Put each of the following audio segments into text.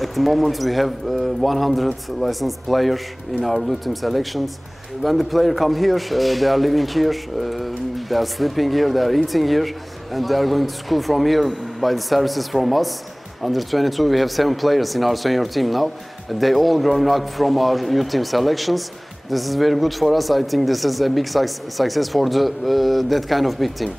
At the moment, we have uh, 100 licensed players in our blue team selections. When the player come here, uh, they are living here, uh, they are sleeping here, they are eating here, and they are going to school from here by the services from us. Under 22, we have seven players in our senior team now. They all grown up from our youth team selections. This is very good for us. I think this is a big suc- success for the, uh, that kind of big team.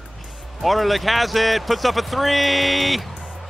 Orlik has it, puts up a three,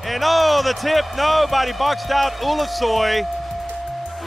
and oh, the tip, nobody boxed out Ulasoy.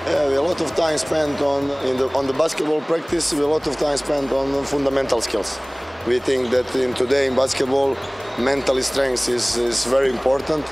Yeah, we a lot of time spent on the, on the basketball practice. We a lot of time spent on fundamental skills. We think that in today in basketball, mental strength is, is very important,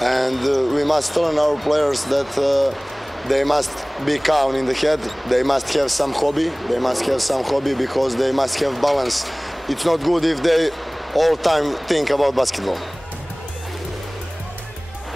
and uh, we must learn our players that uh, they must be calm in the head. They must have some hobby. They must have some hobby because they must have balance. It's not good if they all time think about basketball.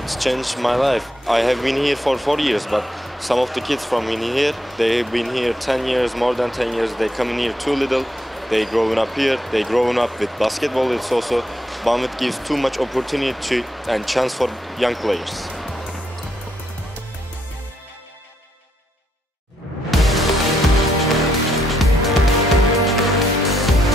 It's changed my life. I have been here for four years, but some of the kids from in here, they have been here 10 years, more than 10 years. They come in here too little. They growing up here. They growing up with basketball. It's also Banvit gives too much opportunity and chance for young players.